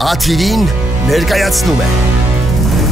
Աթիրին ներկայացնում է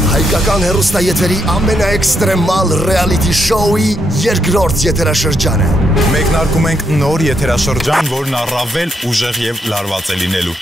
հայկական հերոստայեթերի ամենաէքստրեմալ ռեալիթի շոուի երկրորդ եթերաշրջանը։ Մեկնարկում ենք նոր եթերաշրջան, որն առավել ուժեղ եւ լարված է լինելու։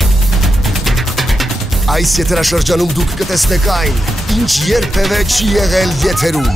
Այս եթերաշրջանում դուք կտեսնեք այն, ինչ երբևէ չի եղել եթերում։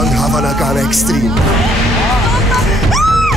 Անհավանական էքստրիմ։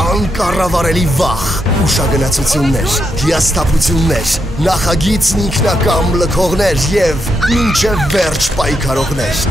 Անկառավարելի վախ, ուշագնացություններ, հիաստապություններ, նախագիծն ինքնակամ լքողներ եւ մինչև վերջ պայքարողներ։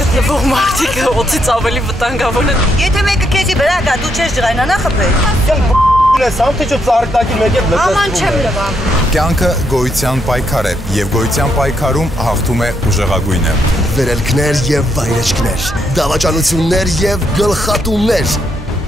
Գտնվող մարդիկը օծից ավելի վտանգավոր են։ Եթե մեկը քեզի վրա գա, դու չես ջրանանա խփել։ Ես ամ թե չէ ծառի տակի մեկ է լծած։ Աման չեմ լվամ։ Կյանքը գոյության պայքար է եւ գոյության պայքարում հաղթում է ուժեղագույնը։ Վերելքներ եւ վայրեջքներ, դավաճանություններ եւ գլխատումներ,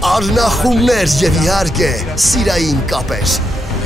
արնախումներ եւ իհարկե սիրային կապեր,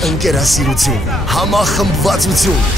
ընկերասիրություն, համախմբվածություն։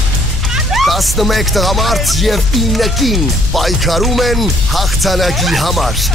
11 տղամարդ եւ 9 կին պայքարում են հաղթանակի համար։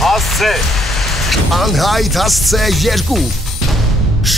Հասցե։ Անհայտ հասցե 2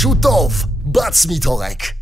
Շուտով բաց մի թողեք